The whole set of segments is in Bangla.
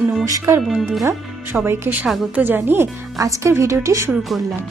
নমস্কার বন্ধুরা, সবাইকে স্বাগত জানিয়ে আজকের ভিডিওটি শুরু করলাম।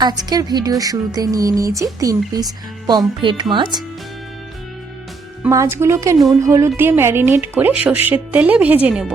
আজকের ভিডিও শুরুতে নিয়ে নিয়েছি তিন পিস পমফ্রেট মাছ। মাছগুলোকে নুন, হলুদ দিয়ে ম্যারিনেট করে সর্ষের তেলে ভেজে নেব।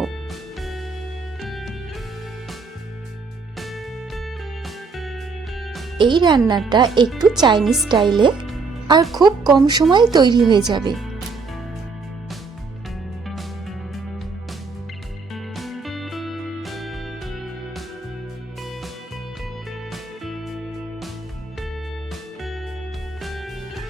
এই রান্নাটা একটু চাইনিজ স্টাইলে আর খুব কম সময়ে তৈরি হয়ে যাবে।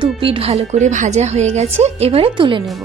দু পিঠ ভালো করে ভাজা হয়ে গেছে, এবারে তুলে নেব।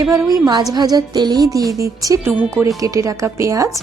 এবার ওই মাছ ভাজার তেলেই দিয়ে দিচ্ছি ডুমু করে কেটে রাখা পেঁয়াজ।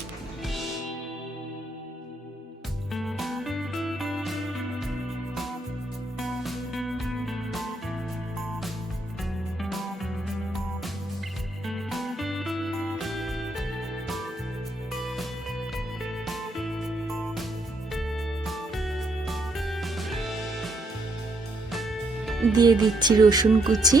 দিয়ে দিচ্ছি রসুন কুচি।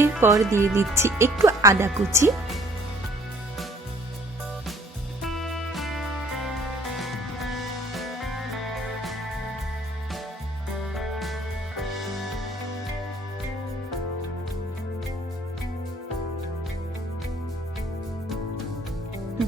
এরপর দিয়ে দিচ্ছি একটু আদা কুচি।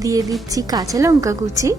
দিয়ে দিচ্ছি কাঁচা লঙ্কা কুচি।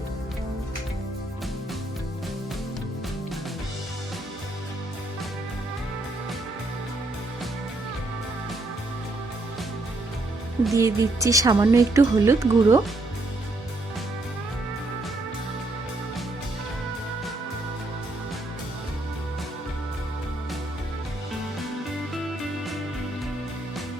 দিয়ে দিচ্ছি সামান্য একটু হলুদ গুঁড়ো।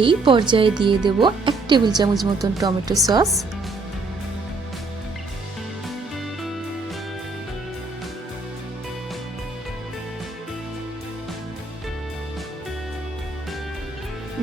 এই পর্যায়ে দিয়ে দেব এক টেবিল চামচ মতন টমেটো সস।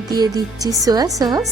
দিয়ে দিচ্ছি সোয়া সস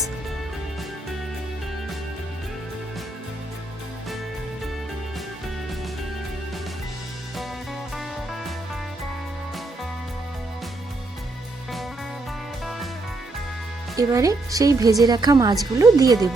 এবারে সেই ভেজে রাখা মাছগুলো দিয়ে দেব।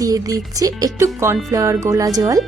দিয়ে দিচ্ছি একটু কর্নফ্লাওয়ার গোলা জল।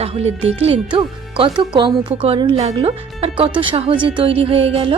তাহলে দেখলেন তো কত কম উপকরণ লাগল আর কত সহজে তৈরি হয়ে গেল।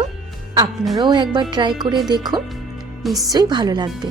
আপনারাও একবার ট্রাই করে দেখুন। নিশ্চয়ই ভালো লাগবে।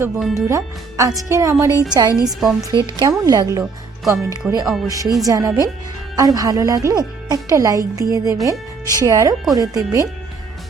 তো বন্ধুরা, আজকের আমার এই চাইনিজ পমফ্রেট কেমন লাগল? কমেন্ট করে অবশ্যই জানাবেন। আর ভালো লাগলে একটা লাইক দিয়ে দেবেন, শেয়ারও করে দেবেন।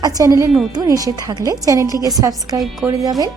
আর চ্যানেলে নতুন এসে থাকলে চ্যানেলটিকে সাবস্ক্রাইব করে যাবেন।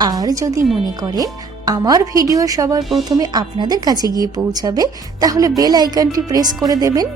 আর যদি মনে করেন আমার ভিডিও সবার প্রথমে আপনাদের কাছে গিয়ে পৌঁছাবে, তাহলে বেল আইকনটি প্রেস করে দেবেন।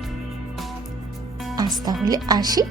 আজ তাহলে আসি।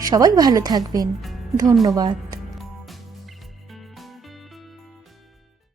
সবাই ভালো থাকবেন। ধন্যবাদ।